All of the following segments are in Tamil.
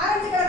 ஆரம்பிக்கிற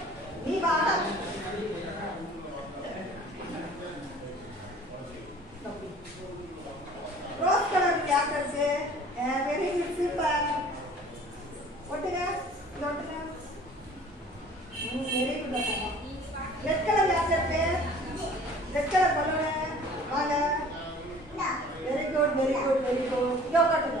所以说，要干什么？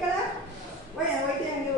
கலர் ஒயிட் ஒயிட் எங்கே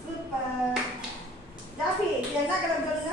சூப்பர் ஜாஃபி என்ன கலர் சொல்லுங்க?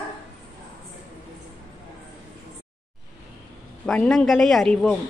வண்ணங்களை அறிவோம்.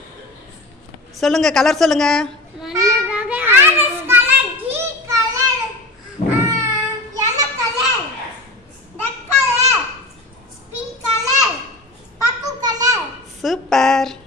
சொல்லுங்கள் கலர் சொல்லுங்கள் super!